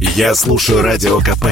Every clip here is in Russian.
Я слушаю Радио КП,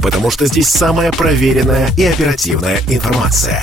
потому что здесь самая проверенная и оперативная информация.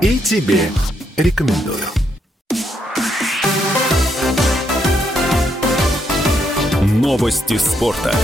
И тебе рекомендую. Новости спорта.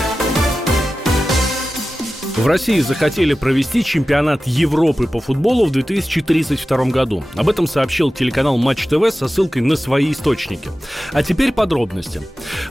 В России захотели провести чемпионат Европы по футболу в 2032 году. Об этом сообщил телеканал Матч ТВ со ссылкой на свои источники. А теперь подробности.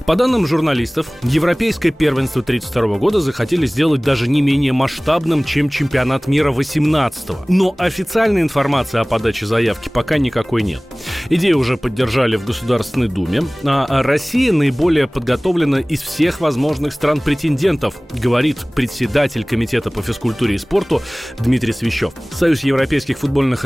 По данным журналистов, Европейское первенство 32 года захотели сделать даже не менее масштабным, чем чемпионат мира 18 -го. Но официальной информации о подаче заявки пока никакой нет. Идею уже поддержали в Государственной Думе, а Россия наиболее подготовлена из всех возможных стран-претендентов, говорит председатель Комитета по физкультуре и спорту Дмитрий Свящев. Союз Европейских футбольных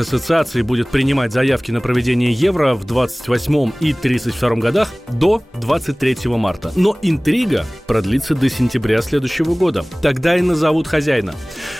ассоциаций будет принимать заявки на проведение Евро в 28 и 32 годах до 23 марта. Но интрига продлится до сентября следующего года. Тогда и назовут хозяина.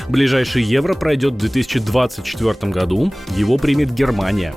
Ближайший Евро пройдет в 2024 году. Его примет Германия.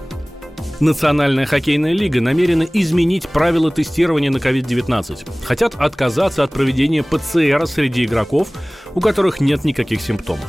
Национальная хоккейная лига намерена изменить правила тестирования на COVID-19. Хотят отказаться от проведения ПЦР среди игроков, у которых нет никаких симптомов.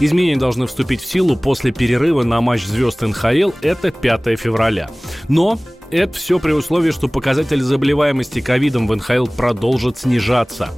Изменения должны вступить в силу после перерыва на матч звезд НХЛ, это 5 февраля. Но это все при условии, что показатель заболеваемости ковидом в НХЛ продолжит снижаться.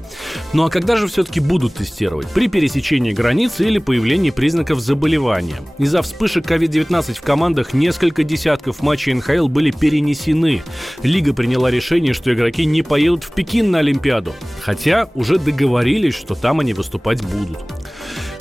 Ну а когда же все-таки будут тестировать? При пересечении границы или появлении признаков заболевания. Из-за вспышек COVID-19 в командах несколько десятков матчей НХЛ были перенесены. Лига приняла решение, что игроки не поедут в Пекин на Олимпиаду. Хотя уже договорились, что там они выступать будут.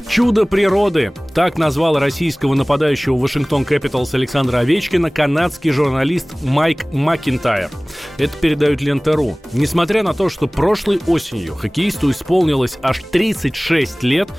Чудо природы. Так назвал российского нападающего Вашингтон Кэпиталс Александра Овечкина канадский журналист Майк Макинтайр. Это передают Лента.ру. Несмотря на то, что прошлой осенью хоккеисту исполнилось аж 36 лет,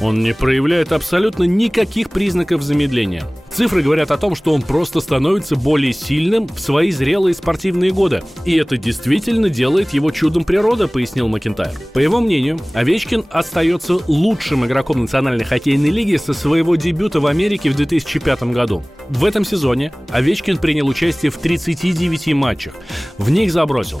он не проявляет абсолютно никаких признаков замедления. Цифры говорят о том, что он просто становится более сильным в свои зрелые спортивные годы. И это действительно делает его чудом природы, пояснил Макентайр. По его мнению, Овечкин остается лучшим игроком Национальной хоккейной лиги со своего дебюта в Америке в 2005 году. В этом сезоне Овечкин принял участие в 39 матчах. В них забросил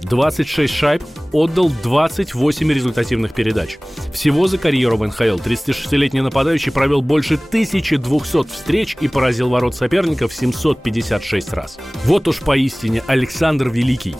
26 шайб, отдал 28 результативных передач. Всего за карьеру в НХЛ 36-летний нападающий провел больше 1200 встреч и поразил ворот соперников 756 раз. Вот уж поистине Александр Великий.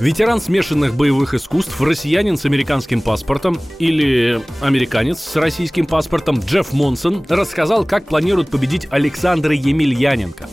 Ветеран смешанных боевых искусств, россиянин с американским паспортом или американец с российским паспортом Джефф Монсон рассказал, как планирует победить Александра Емельяненко.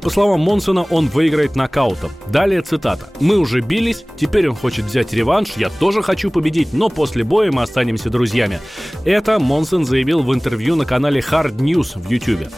По словам Монсона, он выиграет нокаутом. Далее цитата. «Мы уже бились, теперь он хочет взять реванш, я тоже хочу победить, но после боя мы останемся друзьями». Это Монсон заявил в интервью на канале Hard News в YouTube.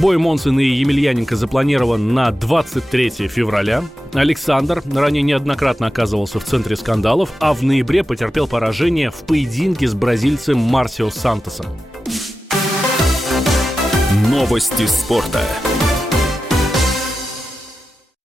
Бой Монсона и Емельяненко запланирован на 23 февраля. Александр ранее неоднократно оказывался в центре скандалов, а в ноябре потерпел поражение в поединке с бразильцем Марсио Сантосом. Новости спорта.